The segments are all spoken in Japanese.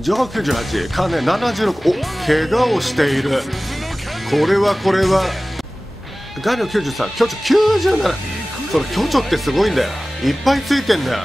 情報98金76お怪我をしている。これはこれは。ガリオ93巨長97その巨長ってすごいんだよ。いっぱいついてんだよ。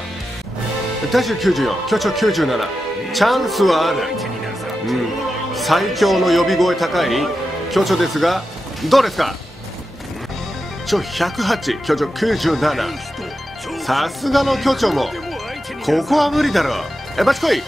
大衆94巨長97チャンスはある。うん。最強の呼び声高い。巨長ですがどうですか？ち108巨長97さすがの巨長もここは無理だろう。えバチこい